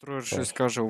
Троє щось каже,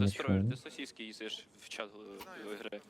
не Дестроєр, чуємо. ти сосиски їсиш в чат гри.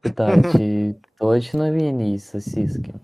Питаю, чи точно він їсть сосиски?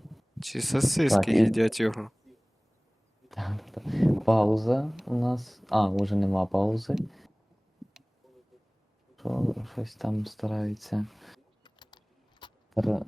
Чи сосиски і- їдять його? Так, так. Пауза у нас. А, уже нема паузи. Що, щось там стараються. Р...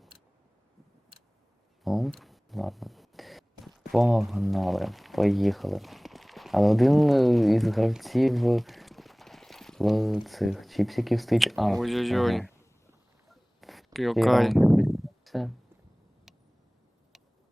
О, ладно. Погнали, поїхали. Але один е, із гравців е, цих чіпсиків стоїть. А, Ой-ой-ой. Кіокай. Це?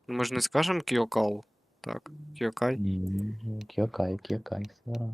Ми ж не скажемо Кіокал. Так, Кіокай. Ні, Кіокай, кіокай, все.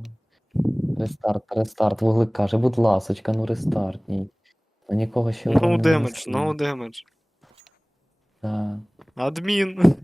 Рестарт, рестарт, вуглик каже, будь ласочка, ну рестарт, ні. Ну нікого ще No не damage, no damage. Так. Адмін.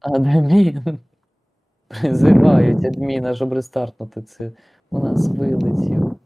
Адмін. Призивають адміна, щоб рестартнути це. У нас вилетів.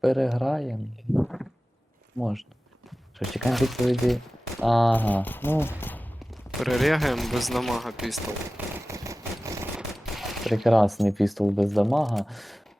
Переграємо. Можна. Що, чекаємо відповіді. Ага, ну, Перерягаємо без намага пістол. прекрасний пістол без дамага.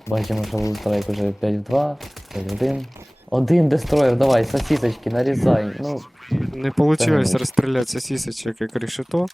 Бачимо, що лустрайк уже 5 в 2, 5 в 1. Один дестроєр, давай, сосисочки, нарізай. Ну, Не вийшло Конечно. розстріляти сосисочок як решето.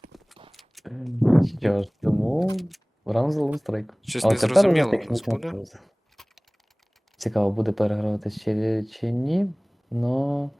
що ж, тому раунд за лустрайк. Щось не зрозуміло у нас буде. Цікаво, буде перегравати ще чи ні. Ну.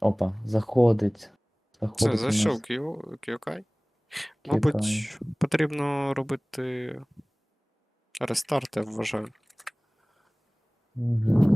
Опа, заходить. Заходить. Це у нас зайшов Кіо- Кіокай. Кіокай. Мабуть, потрібно робити рестарт, я вважаю. Мгм.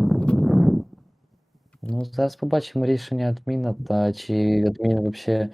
Ну, зараз побачимо рішення адміна, та чи адмін взагалі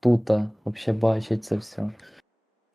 тута, взагалі бачить це все.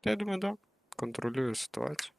Я думаю, так. Да. Контролюю ситуацію.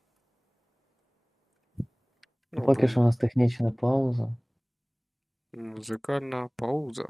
Ну, Поки бо що у нас технічна пауза. Музикальна пауза.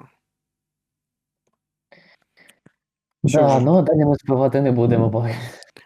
Що Да, ж? ну далі ми співати не будемо, бо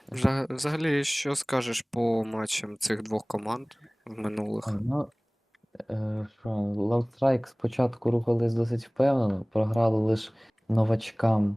Вза- Взагалі, що скажеш по матчам цих двох команд в минулих? А, Ну, е, Loud Strike спочатку рухались досить впевнено, програли лише новачкам,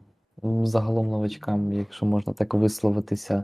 загалом новачкам, якщо можна так висловитися,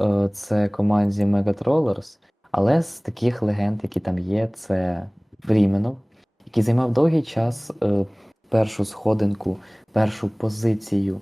е, це команді Megatrollers. Але з таких легенд, які там є, це Фріменов, який займав довгий час е, першу сходинку, першу позицію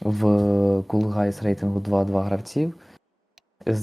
в Cool Guys рейтингу 2-2 гравців.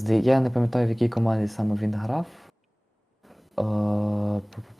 Я не пам'ятаю, в якій команді саме він грав.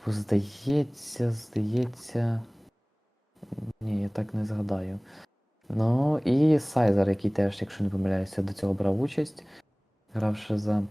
Здається, здається. Ні, я так не згадаю. Ну, і Сайзер, який теж, якщо не помиляюся, до цього брав участь. Гравши за,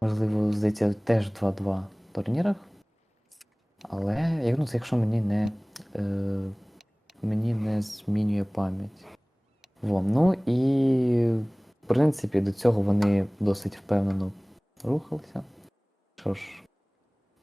можливо, здається, теж 2-2 турнірах. Але, ну, це якщо мені не, е, мені не змінює пам'ять. Во. Ну і в принципі до цього вони досить впевнено рухалися. Що ж,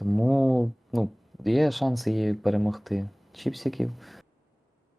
тому ну, є шанси її перемогти чіпсиків.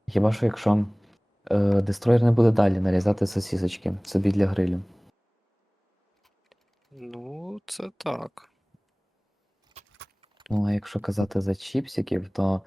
Хіба що якщо е, дестроєр не буде далі нарізати сосісочки собі для грилю. Ну, це так. Ну, а якщо казати за чіпсиків, то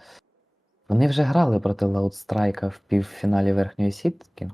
вони вже грали проти Лаутстрайка в півфіналі верхньої сітки.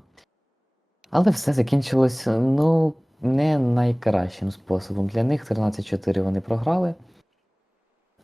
Але все закінчилось, ну, не найкращим способом. Для них 13-4 вони програли.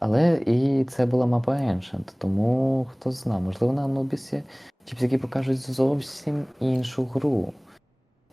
Але і це була мапа Ancient, тому хто зна, можливо, на Анубісі чіпсики покажуть зовсім іншу гру.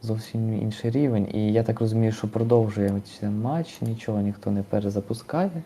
Зовсім інший рівень. І я так розумію, що продовжує матч, нічого ніхто не перезапускає.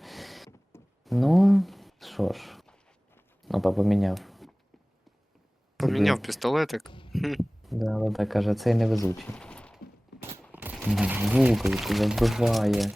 Ну, що ж. Опа, поміняв. Поміняв пістолетик. Да, да, да, каже, цей невезучий. Вулика вбиває.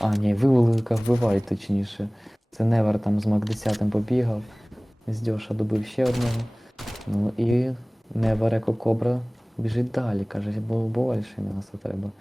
А, ні, вулика вбиває точніше. Це Невер там з Мак 10 побігав. З Дьоша добив ще одного. Ну і Невер Еко Кобра біжить далі, каже, бо більше м'яса треба.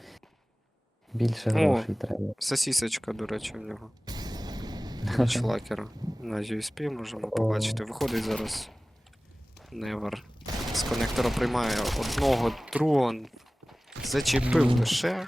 Більше О. грошей треба. Сосісочка, до речі, в нього. Члакера. На USP можемо побачити. Виходить зараз. Невер. З коннектора приймає одного, другого. Зачепив лише.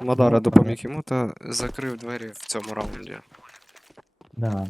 Мадара Ну, допоміг йому та закрив двері в цьому раунді. Да.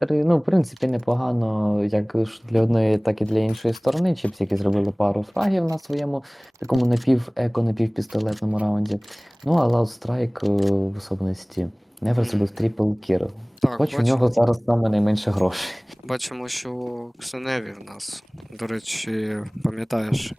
Три, ну, в принципі, непогано, як ж для одної, так і для іншої сторони. Чіпсики зробили пару фрагів на своєму такому напів-еко, напівпістолетному раунді. Ну, а Loud Strike е, в особливості Невер зробив трипл кір. Так, Хоч у бачимо, нього зараз саме найменше грошей. бачимо, що Ксеневі в нас. До речі, пам'ятаєш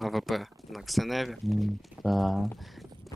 АВП на Ксеневі. М, Та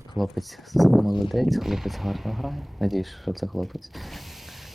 хлопець с- молодець, хлопець гарно грає. Надіюсь, що це хлопець.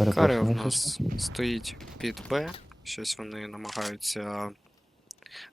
Перепрошую, в нас стоїть під Б. Щось вони намагаються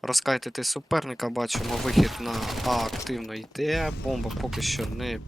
розкайтити суперника. Бачимо вихід на А активно йде. Бомба поки що не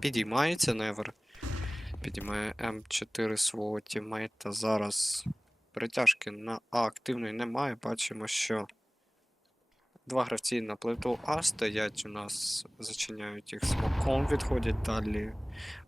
підіймається, Невер. Підіймає М4 свого тіммейта. Зараз перетяжки на А активної немає. Бачимо, що два гравці на плиту А стоять у нас, зачиняють їх смоком, відходять далі.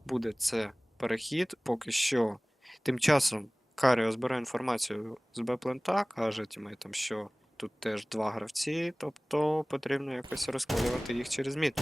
Буде це перехід. Поки що Тим часом Каріо збирає інформацію з Б-плента, каже тімейтам, що тут теж два гравці, тобто потрібно якось розколювати їх через мід.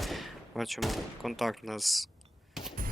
Бачимо контакт у нас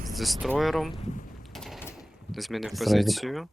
з дестроєром. Змінив позицію.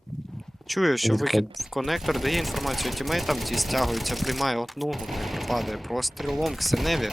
Чує, що вихід в коннектор дає інформацію тімейтам, ті стягуються, приймає одну, не падає прострілом, Ксеневі.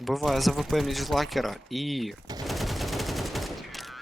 Вбиває за ВП між лакера і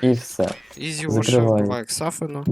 І все. Ізі Воша Закриваю. вбиває Ксафена,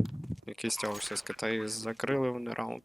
який стягувався з Китаю, закрили вони раунд.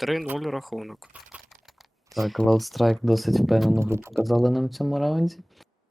3-0 рахунок. Так, Loud Strike досить впевнену гру показали нам в цьому раунді.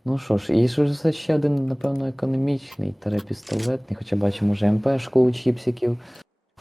Ну що ж, і ж ще один, напевно, економічний пістолетний, хоча бачимо вже МПшку у чіпсиків,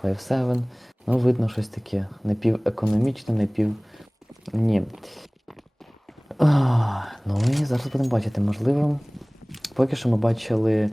5-7. Ну, видно щось таке напівекономічне, напів. Ні. А, ну і зараз будемо бачити, можливо. Поки що ми бачили е,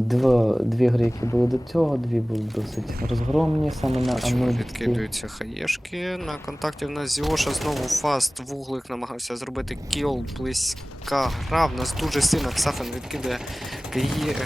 два, дві гри, які були до цього, дві були досить розгромні саме на Бачимо, Анубці. відкидуються хаєшки. На контакті в нас Зіоша знову фаст, вуглик намагався зробити кіл, близька гра. В нас дуже сильно Ксафен відкидає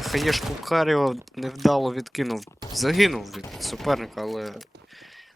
хаєшку Каріо, невдало відкинув. Загинув від суперника, але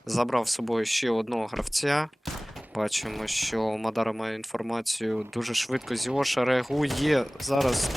забрав з собою ще одного гравця. Бачимо, що Мадара має інформацію дуже швидко. Зіоша реагує. Зараз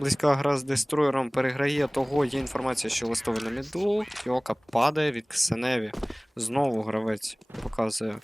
близька гра з дестроєром переграє того. Є інформація, що листовий на міду. Кіока падає від Ксеневі. Знову гравець показує.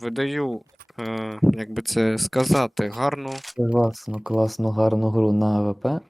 Видаю, е, як би це сказати, гарну. Класно, класну, гарну гру на АВП.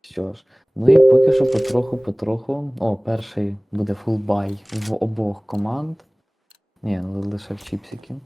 Що ж, ну і поки що потроху-потроху. О, перший буде фулбай в обох команд. Ні, ну, лише в чіпсиків.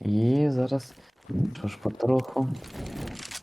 І зараз. Що ж, потроху.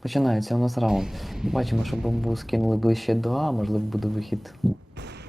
Починається у нас раунд. Бачимо, що бомбу скинули ближче до А, можливо, буде вихід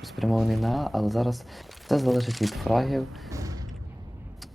спрямований на А, але зараз все залежить від фрагів,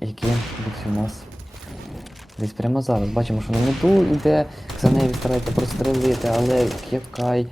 які будуть у нас Десь прямо зараз. Бачимо, що на міду йде, Ксаневі старається прострелити, але К'якай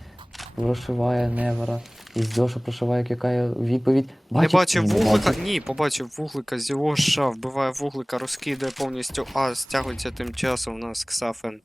прошиває Невера. І Зьоша прошиває К'якай у відповідь. Не бачив не вуглика. бачив. Ні, побачив вуглика Зіоша, вбиває вуглика, розкидає повністю А, стягується тим часом у нас Ксафен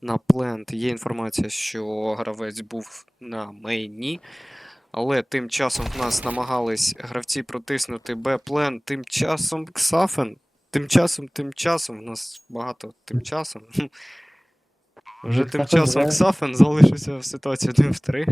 на плент. Є інформація, що гравець був на мейні. Але тим часом в нас намагались гравці протиснути Б-плен. Тим часом Ксафен. Тим часом, тим часом. В нас багато тим часом. Вже тим часом вже- Ксафен залишився в ситуації 1 в 3.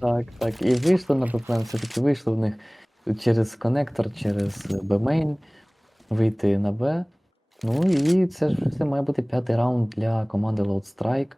Так, так. І вийшло на Б-плен, все-таки вийшло в них через коннектор, через Б-мейн, вийти на Б. Ну і це ж все має бути п'ятий раунд для команди Loud Strike.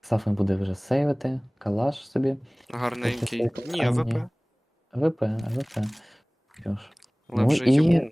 Сафен буде вже сейвити, калаш собі. Гарненький. Ні, АВП. АВП, АВП. Що ж. Але Ну вже і- йому.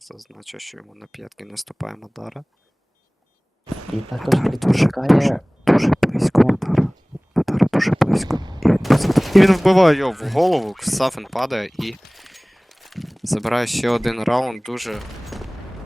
Зазначу, що йому на п'ятки наступає Мадара. І також Мадара дуже, дуже, дуже близько Мадара. Мадара дуже близько. І він, позаду- і він вбиває його в голову, Сафен падає і забирає ще один раунд. Дуже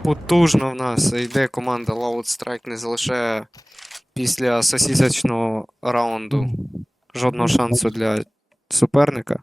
потужно в нас йде команда Loud Strike, не залишає після сосісочного раунду жодного шансу для суперника.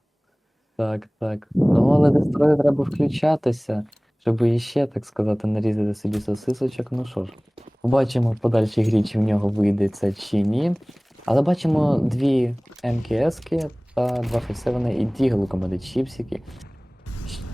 Так, так. Ну, але дестрою треба включатися, щоб іще, так сказати, нарізати собі сосисочок. Ну що ж, побачимо в подальшій грі, чи в нього вийде це чи ні. Але бачимо дві МКСки та два фіксевани і дігл команди Чіпсики.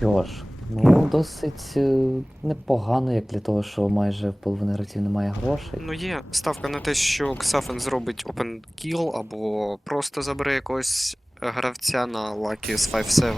Що ж, ну досить е, непогано, як для того, що майже в половини гравців немає грошей. Ну, є ставка на те, що Ксафен зробить open kill або просто забере якогось гравця на Lucky з 5-7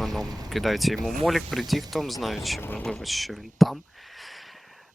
кидається йому молік предіктом, знаючи, можливо, що він там.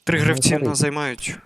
Три Ну, гравці в нас займають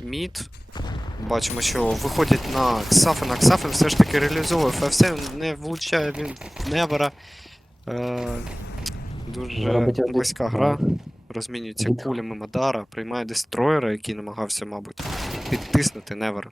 мід. Бачимо, що виходять на Ксафен, а Ксафен все ж таки реалізовує 5-7, не влучає він в Невера. Е, дуже Робить один. близька гра. Розмінюється Від- кулями Мадара, приймає дестроєра, який намагався, мабуть, підтиснути Невер.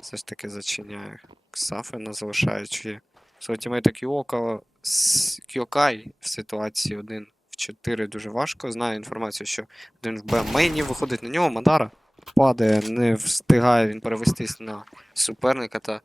Все ж таки зачиняє Ксафена, залишаючи свого тімейта Кіока з Кіокай в ситуації 1 в 4 дуже важко. Знаю інформацію, що один в Б мейні виходить на нього, Мадара падає, не встигає він перевестись на суперника та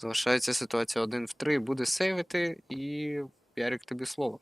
залишається ситуація 1 в 3. Буде сейвити і Ярик тобі слово.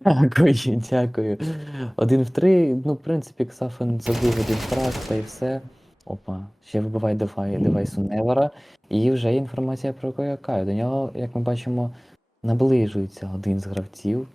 Дякую, дякую. Один в три, ну, в принципі, Ксафен забив один фраг та й все. Опа, ще вибиває девай, девайсу Невера. І вже є інформація про Коякаю. До нього, як ми бачимо, наближується один з гравців.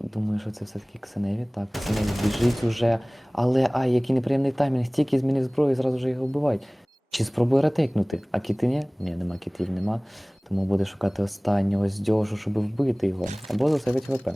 Думаю, що це все-таки Ксеневі. Так, Ксеневі біжить уже. Але ай, який неприємний таймінг, стільки змінив зброю, і зразу вже його вбивають. Чи спробує ретейкнути? А кіти ні? Ні, нема кітів, нема. Тому буде шукати останнього здьожу, щоб вбити його. Або засейвить ВП.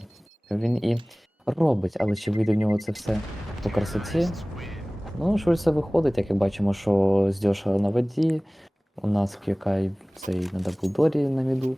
Він і робить, але чи вийде в нього це все по красоті? Ну, швидше виходить, як і бачимо, що здьоша на воді. У нас Кьокай цей на даблдорі на міду.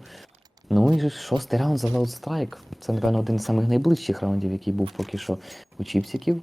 Ну і шостий раунд за Loud Strike. Це, напевно, один з самих найближчих раундів, який був поки що у чіпсиків.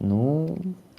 Ну,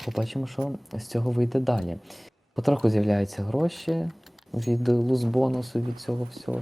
побачимо, що з цього вийде далі. Потроху з'являються гроші від лузбонусу від цього всього.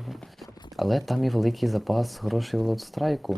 Але там і великий запас грошей у лоудстрайку.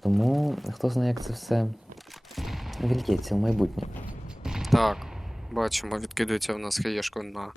Тому хто знає, як це все вільється в майбутнє. Так, бачимо, відкидується в нас хаєшко на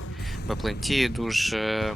Бепленті. Дуже.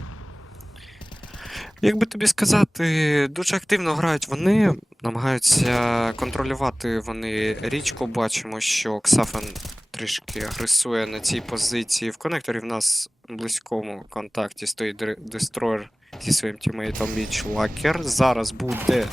Як би тобі сказати, дуже активно грають вони, намагаються контролювати вони річку. Бачимо, що Ксафен трішки агресує на цій позиції. В конекторі в нас в близькому контакті стоїть дестройер зі своїм тімейтом Міч Лакер. Зараз буде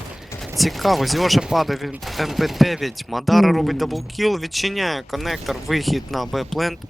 цікаво. Зіоша падає він МП9. Мадара робить даблкіл, відчиняє коннектор, вихід на Б-плент.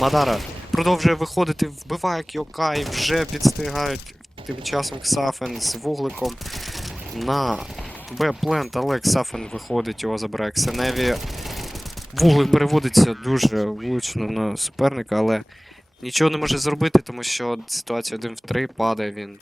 Мадара продовжує виходити, вбиває Кьокай, вже підстигають тим часом Ксафен з вугликом на Б-плент, але Ксафен виходить, його забирає Ксеневі. Вуглик переводиться дуже влучно на суперника, але нічого не може зробити, тому що ситуація 1 в 3 падає він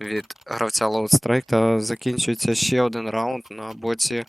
від гравця Loud Strike та закінчується ще один раунд на боці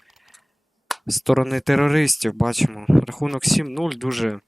сторони терористів. Бачимо. Рахунок 7-0 дуже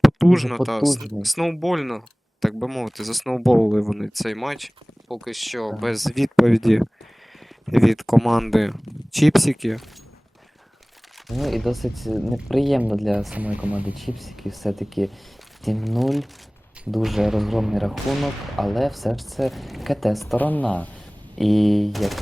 потужно Дуже та сноубольно, так би мовити, засноуболили вони цей матч. Поки що без відповіді від команди Чіпсіки. Ну і досить неприємно для самої команди Чіпсики. Все-таки 7-0, дуже розгромний рахунок, але все ж це КТ сторона. І як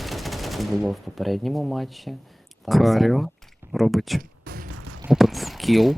було в попередньому матчі, так Каріо робить open kill.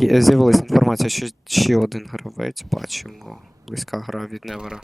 З'явилася інформація, що ще один гравець, бачимо. Близька гра від Невера.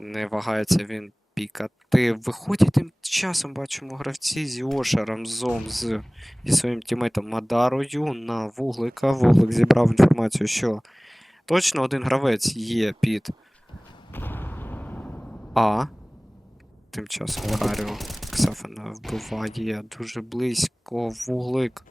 Не вагається він пікати. Виходять тим часом, бачимо, гравці Зіоша разом з зі своїм тімейтом Мадарою на вуглика. Вуглик зібрав інформацію, що точно один гравець є під А. Тим часом Ага. Каріо Ксафена вбиває дуже близько вуглик.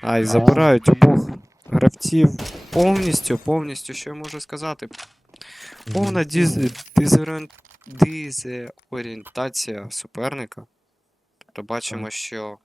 Ай, забирають обох гравців повністю, повністю, що я можу сказати? Повна дезорієнтація суперника. Тобто бачимо, що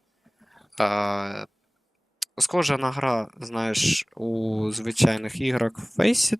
е... схожа на гра, знаєш, у звичайних іграх в Faceit,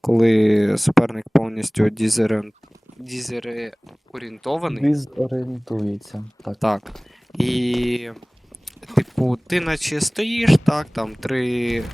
коли суперник повністю дезорієн... дезорієнтований. Дезорієнтується. Так. Так. І, типу, ти наче стоїш, так, там 3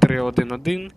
3-1-1.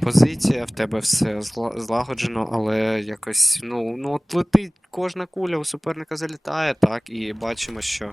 Позиція, в тебе все зла- злагоджено, але якось, ну, ну от летить кожна куля у суперника залітає, так, і бачимо, що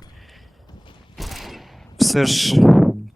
все ж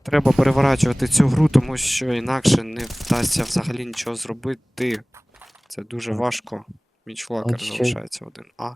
треба переворачувати цю гру, тому що інакше не вдасться взагалі нічого зробити. Це дуже важко. Мічлакер От залишається один. А.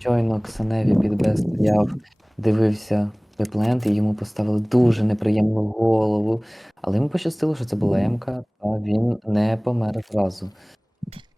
Щойно Ксеневі під Б стояв, дивився Пепленд і йому поставили дуже неприємну голову. Але йому пощастило, що це була М-ка, а він не помер зразу.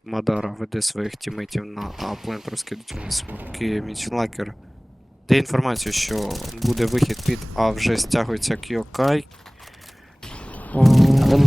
Мадара веде своїх тімейтів на А, плент розкидуть вони смоки, Мічлакер. Дає інформацію, що буде вихід під А, вже стягується Кіокай. О,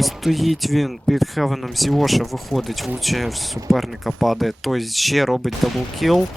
стоїть він під хевеном Зіоша, виходить, влучає в суперника, падає. Той ще робить даблкіл.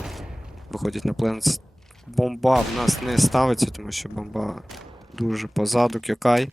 Виходить на плен. Бомба в нас не ставиться, тому що бомба дуже позаду. Кіокай.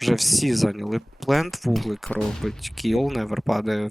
Вже всі зайняли плент, вуглик робить кіл, невер падає,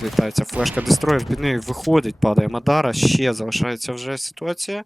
влітається флешка дестроєр, під нею виходить, падає Мадара, ще залишається вже ситуація.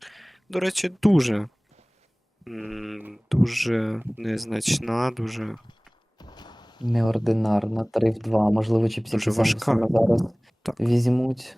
До речі, дуже. Дуже незначна, дуже. Неординарна, 3 в 2. Можливо, Дуже важка. зараз візьмуть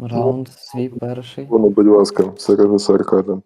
раунд свій перший. Воно, будь ласка, серед аркада.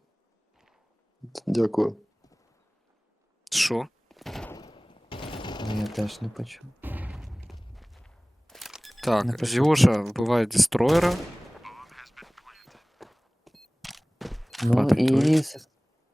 Дякую. Що? Я теж не почув. Так, почув. Зіоша вбиває дестроєра. Ну той. і с-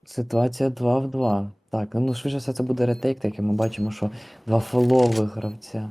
ситуація 2 в 2. Так, ну швидше все це буде ретейк, так як ми бачимо, що два фолових гравця.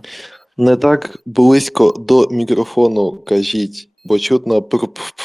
Не так близько до мікрофону кажіть, бо чутно пр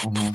Ага.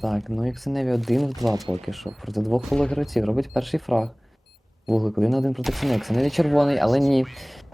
Так, ну як Синеві 1 в 2 поки що. Проти двох фолових робить перший фраг. Вуглик 1 на 1 проти Ксеневі. Ксеневі червоний, але ні.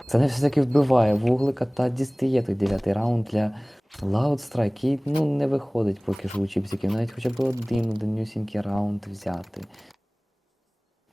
Ксеневі все-таки вбиває вуглика та дістає той дев'ятий раунд для Loud Strike. який, ну, не виходить поки що у чіпсиків. Навіть хоча б один однюсінький раунд взяти.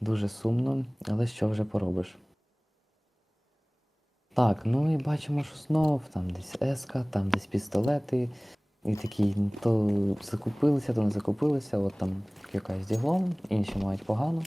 Дуже сумно, але що вже поробиш. Так, ну і бачимо, що знов там десь еска, там десь пістолети. І такі то закупилися, то не закупилися, от там якась діглом, інші мають погано.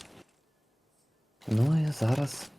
Ну і зараз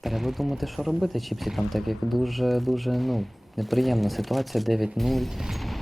треба думати, що робити чіпсікам, так як дуже-дуже, ну, неприємна ситуація, 9-0.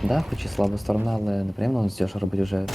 Да, хоч і слаба сторона, але неприємно, що робить вже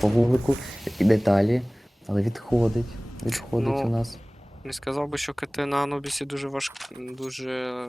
по вуглику і деталі, але відходить. Відходить Ну, у нас. Не сказав би, що КТ на Анубісі дуже важ... дуже.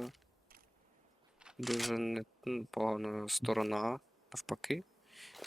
Дуже не... погана сторона, навпаки.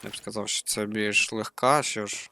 Я б сказав, що це більш легка, що ж.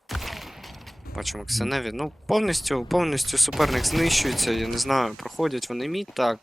Бачимо Ксеневі. Ну, повністю, повністю суперник знищується, я не знаю, проходять вони мід так.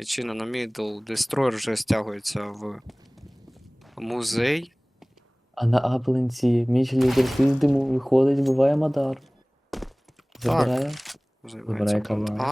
Відчина на мідл, дестройер вже стягується в музей. А на Апленці міч лідер з диму виходить, вбиває Мадар. Займається Вибирає команду.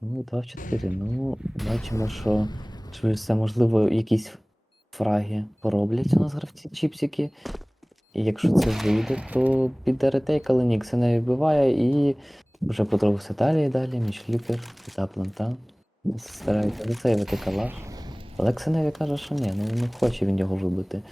Ну, 2 в 4. Ну, бачимо, що все, можливо, якісь фраги пороблять у нас гравці чіпсики. І якщо це вийде, то піде ретейк, але ні, це не вбиває і вже потроху все далі і далі, між лікер, та планта. Старається засейвити калаш. Але Ксеневі каже, що ні, ну не хоче він його вибити.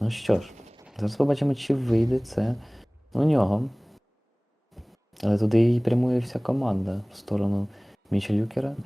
Ну що ж, зараз побачимо, чи вийде це у нього. Але туди і прямує вся команда в сторону Міча Люкера.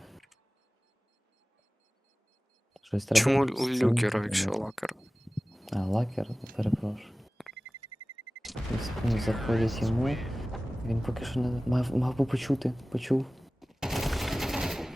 Щось треба. Чому у Люкера, якщо лакер? А, лакер, перепрошую. Дві секунди заходять йому. Він поки що не мав, мав би почути, почув.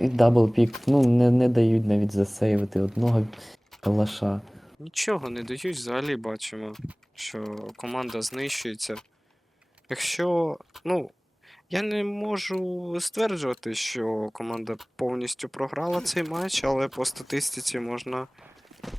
І дабл пік. Ну, не, не дають навіть засейвити одного калаша. Нічого не дають, взагалі бачимо, що команда знищується. Якщо. Ну, я не можу стверджувати, що команда повністю програла цей матч, але по статистиці можна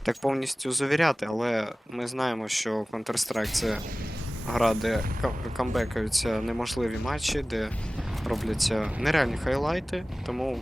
так повністю завіряти. Але ми знаємо, що Counter-Strike це гра, де камбекаються неможливі матчі, де робляться нереальні хайлайти, тому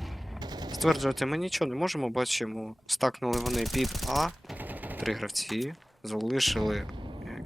стверджувати ми нічого не можемо. Бачимо, стакнули вони під А. Три гравці. Залишили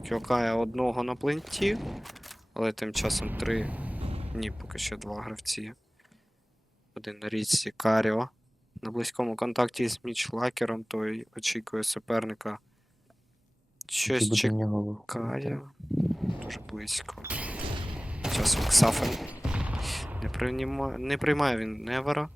Кьокая одного на пленті, але тим часом три. Ні, поки що два гравці. Один на річці Каріо. На близькому контакті з Мічлакером, той очікує суперника. Щось чекає. Дуже близько. Часом Ксафен. Не, прийма... не приймає він Невера.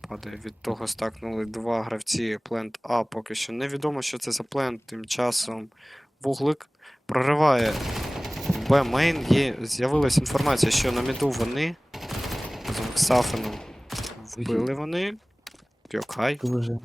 Падає від того стакнули два гравці плент А. Поки що невідомо, що це за плент. Тим часом вуглик прориває Б мейн. Є... З'явилася інформація, що на міду вони з Ксафеном вбили вони. Кьокай. Дуже.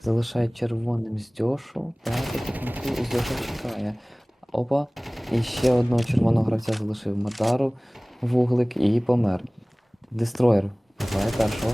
Залишає червоним з Дьошу. Так, і тут з Дьоша чекає. Опа. І ще одного червоного гравця залишив Мадару, вуглик і помер. Дестроєр. Буває першого.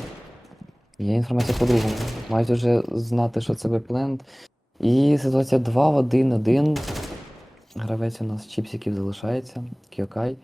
Є інформація по другому. Мають вже знати, що це вепленд. І ситуація 2 в 1 1. Гравець у нас чіпсиків залишається. Кіокай.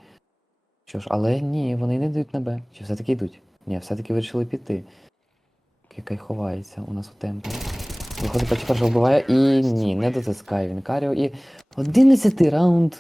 Що ж, але ні, вони не йдуть на Б. Чи все-таки йдуть? Ні, все-таки вирішили піти. Кіокай ховається у нас у темпі. Виходить, пач першого вбиває і ні, не дотискає він Каріо. І 11 раунд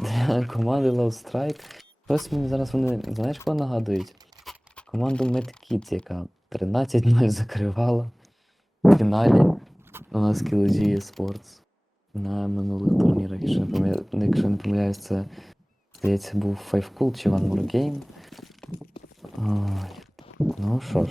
для команди Loud Strike. Щось мені зараз вони, знаєш, кого нагадують? Команду Mad яка 13-0 закривала в фіналі у нас KLG Sports на минулих турнірах. Якщо не помиля- якщо не помиляюсь, це здається був Five Cool чи One More Game. Ой. Ну що ж.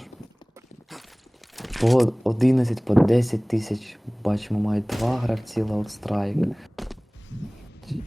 По 11, по 10 тисяч бачимо, мають два гравці Loud Strike.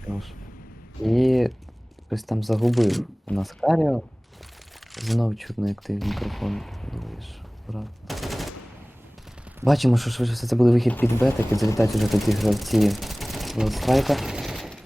Що ж. І хтось там загубив. У нас Каріо. Знов чутно, як ти мікрофон говориш. брат. Бачимо, що швидше все це буде вихід під бета, як залітають вже тоді гравці Лоудстрайка.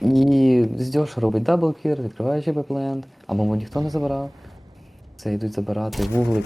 І Здьош робить даблкір, відкриває ЧБ плент, або йому ніхто не забирав. Це йдуть забирати вуглик.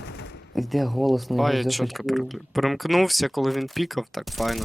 Йде голосно, Пає Здьош чітко переклю- перемкнувся, коли він пікав, так файно.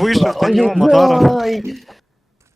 Вийшов до нього Мадара.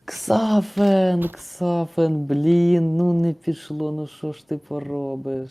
Ксафен, Ксафен, блін, ну не пішло, ну що ж ти поробиш?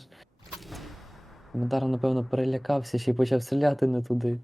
Мадар, напевно, перелякався ще й почав стріляти не туди.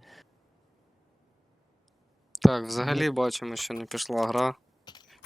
Так, взагалі бачимо, що не пішла гра.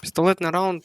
Пістолетний раунд.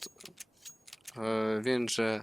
Е, він же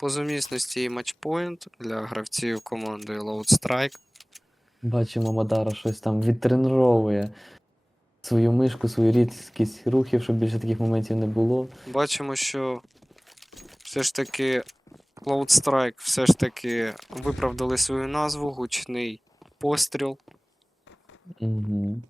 по зумісності і матчпоінт для гравців команди Loud Strike. Бачимо, Мадара щось там відтренуровує свою мишку, свою рідкість рухів, щоб більше таких моментів не було. Бачимо, що все ж таки Cloud Strike все ж таки виправдали свою назву, гучний постріл. Угу.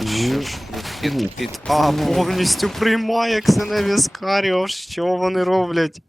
Що ж, під, під А Ну. повністю приймає Ксеневі Скаріо. Що вони роблять?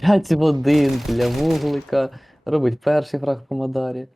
5 в 1 для вуглика. Робить перший фраг по Мадарі.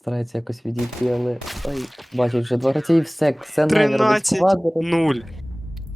Старається якось відійти, але. Ой, бачить вже два і все, не робить 13 квадри. 0.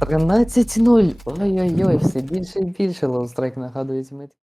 13-0. Ой-ой-ой, все більше і більше лоустрайк нагадує змит.